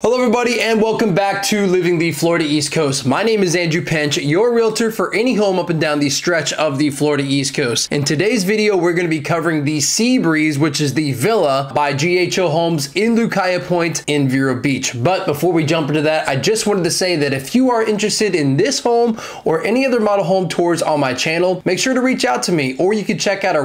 Hello, everybody, and welcome back to Living the Florida East Coast. My name is Andrew Pensch, your realtor for any home up and down the stretch of the Florida East Coast. In today's video, we're going to be covering the Seabreeze, which is the villa by GHO Homes in Lucaya Pointe in Vero Beach. But before we jump into that, I just wanted to say that if you are interested in this home or any other model home tours on my channel, make sure to reach out to me, or you can check out our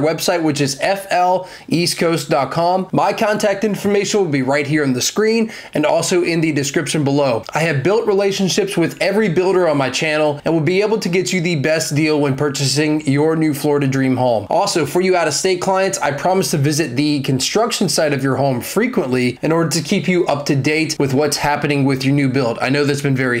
website, which is fleastcoast.com. My contact information will be right here on the screen and also in the description below. I have built relationships with every builder on my channel and will be able to get you the best deal when purchasing your new Florida dream home. Also, for you out of state clients, I promise to visit the construction site of your home frequently in order to keep you up to date with what's happening with your new build. I know that's been very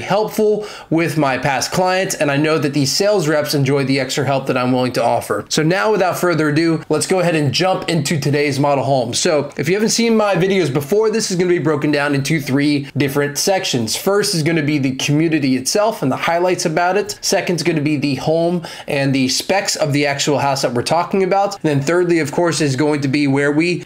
helpful with my past clients, and I know that these sales reps enjoy the extra help that I'm willing to offer. So now, without further ado, let's go ahead and jump into today's model home. So if you haven't seen my videos before, this is going to be broken down into three different sections. First is going to be the community itself and the highlights about it. Second is going to be the home and the specs of the actual house that we're talking about. And then thirdly, of course, is going to be where we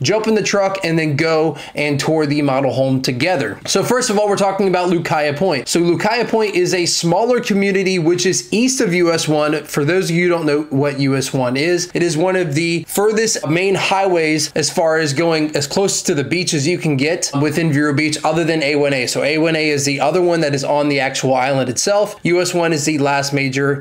jump in the truck and then go and tour the model home together. So first of all, we're talking about Lucaya Pointe. So Lucaya Pointe is a smaller community which is east of US 1. For those of you who don't know what US 1 is, it is one of the furthest main highways as far as going as close to the beach as you can get within Vero Beach other than A1A. So A1A is the other one that is on the actual island itself. US 1 is the last major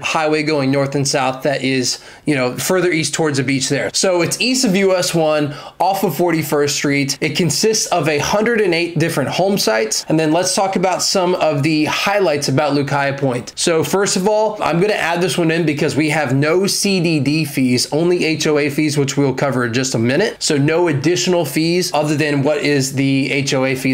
highway going north and south that is, you know, further east towards the beach there. So it's east of US 1 off of 41st Street. It consists of 108 different home sites. And then let's talk about some of the highlights about Lucaya Pointe. So first of all, I'm going to add this one in because we have no CDD fees, only HOA fees, which we'll cover in just a minute. So no additional fees other than what is the HOA fee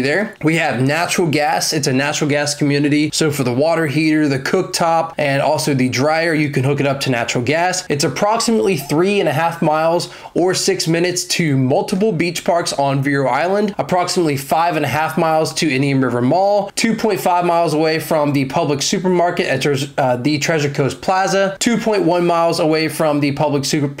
there. We have natural gas. It's a natural gas community. So for the water heater, the cooktop, and also the dryer, you can hook it up to natural gas. It's approximately three and a half miles or six minutes to multiple beach parks on Vero Island, approximately five and a half miles to Indian River Mall, 2.5 miles away from the Publix supermarket at uh, the Treasure Coast Plaza, 2.1 miles away from the Publix super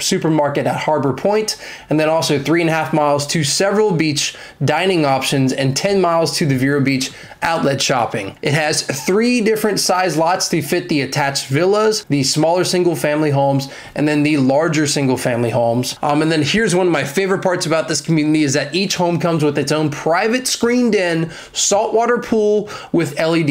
supermarket at Harbor Point, and then also three and a half miles to several beach dining options and 10 miles to the Vero Beach outlet shopping. It has three different size lots to fit the attached villas, the smaller single family homes, and then the larger single family homes. Um, and then here's one of my favorite parts about this community is that each home comes with its own private screened in saltwater pool with LED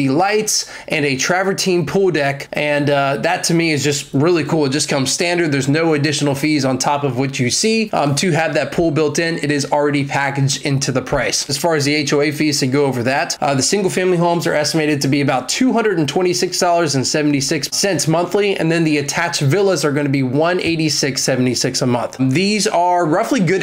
lights and a travertine pool deck. And uh, that to me is just really cool. It just comes standard. There's no additional fees on top of what you see. Um, to have that pool built in, it is already packaged into the price. As far as the HOA fees, to go over that, uh, the single single family homes are estimated to be about $226.76 monthly, and then the attached villas are going to be $186.76 a month. These are roughly good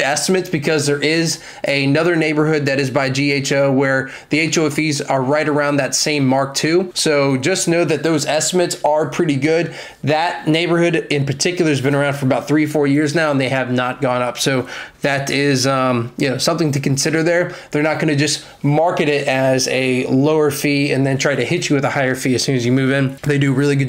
estimates because there is another neighborhood that is by GHO where the HOA fees are right around that same mark too. So just know that those estimates are pretty good. That neighborhood in particular has been around for about three, four years now, and they have not gone up. So that is um, you know something to consider there. They're not going to just market it as a lower fee and then try to hit you with a higher fee as soon as you move in. They do a really good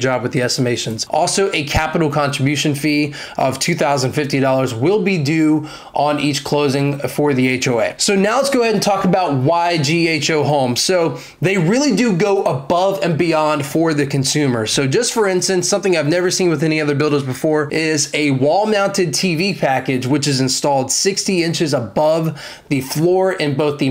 job with the estimations. Also, a capital contribution fee of $2,050 will be due on each closing for the HOA. So now let's go ahead and talk about why GHO Homes. So they really do go above and beyond for the consumer. So just for instance, something I've never seen with any other builders before is a wall mounted TV package, which is installed 60 inches above the floor in both the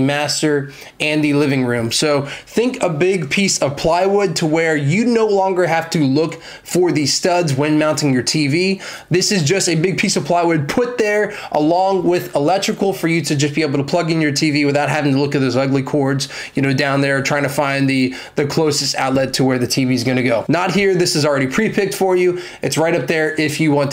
master and the living room. So think a big piece of plywood to where you no longer have to look for the studs when mounting your TV. This is just a big piece of plywood put there along with electrical for you to just be able to plug in your TV without having to look at those ugly cords, you know, down there trying to find the, the closest outlet to where the TV is going to go. Not here. This is already pre-picked for you. It's right up there if you want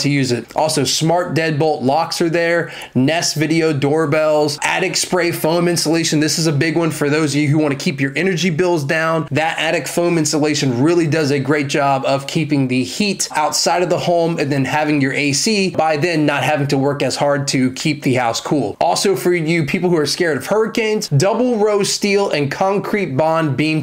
to use it. Also, smart deadbolt locks are there, Nest video doorbells, attic spray foam insulation. This is a big one for those of you who want to keep your energy bills down. That attic foam insulation really does a great job of keeping the heat outside of the home and then having your AC by then not having to work as hard to keep the house cool. Also for you people who are scared of hurricanes, double row steel and concrete bond beam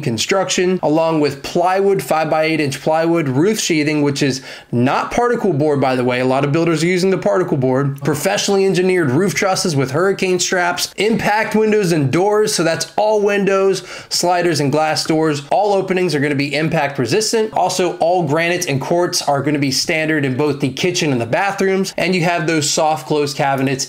construction along with plywood, 5 by 8 inch plywood, roof sheathing, which is not particle board by the way. A lot of builders are using the particle board, professionally engineered roof trusses with hurricane straps, impact windows and doors. So that's all windows, sliders, and glass doors. All openings are going to be impact resistant. Also, all granite and quartz are going to be standard in both the kitchen and the bathrooms. And you have those soft close cabinets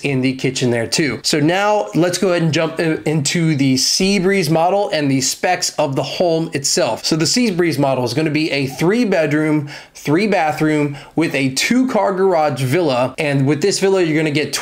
in the kitchen there too. So now let's go ahead and jump into the Seabreeze model and the specs of the home itself. So the Seabreeze model is going to be a three bedroom, three bathroom with a two car garage villa. And with this villa, you're going to get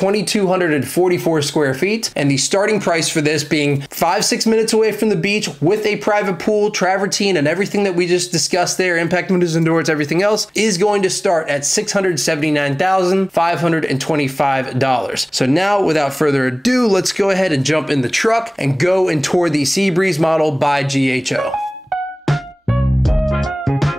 2,244 square feet. And the starting price for this being five, six minutes away from the beach with a private pool, travertine, and everything that we just discussed there, impact windows and doors, everything else, is going to start at $679,525. So now, without further ado, let's go ahead and jump in the truck and go and tour the Seabreeze model by GHO.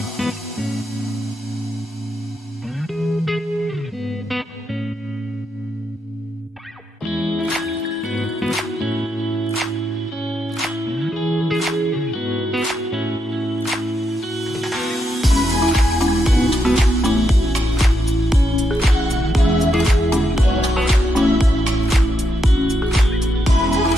Bye.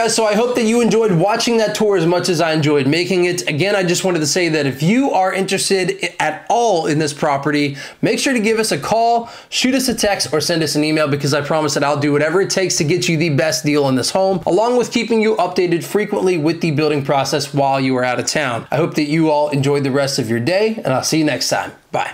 Guys, so I hope that you enjoyed watching that tour as much as I enjoyed making it. Again, I just wanted to say that if you are interested at all in this property, make sure to give us a call, shoot us a text, or send us an email because I promise that I'll do whatever it takes to get you the best deal on this home, along with keeping you updated frequently with the building process while you are out of town. I hope that you all enjoyed the rest of your day, and I'll see you next time. Bye.